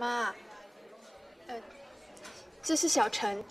妈，呃，这是小陈。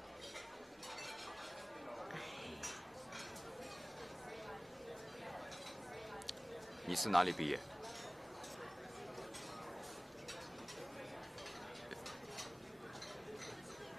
你是哪里毕业？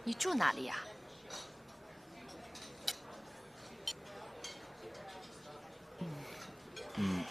你住哪里呀？嗯，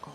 哦，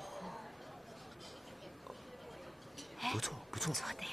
不错不错，不错的呀。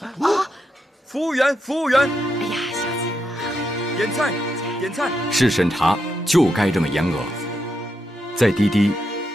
啊！服务员，服务员！哎呀，小陈啊！点菜，点菜！是审查就该这么严格。在滴滴，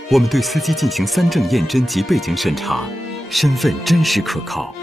我们对司机进行三证验真及背景审查，身份真实可靠。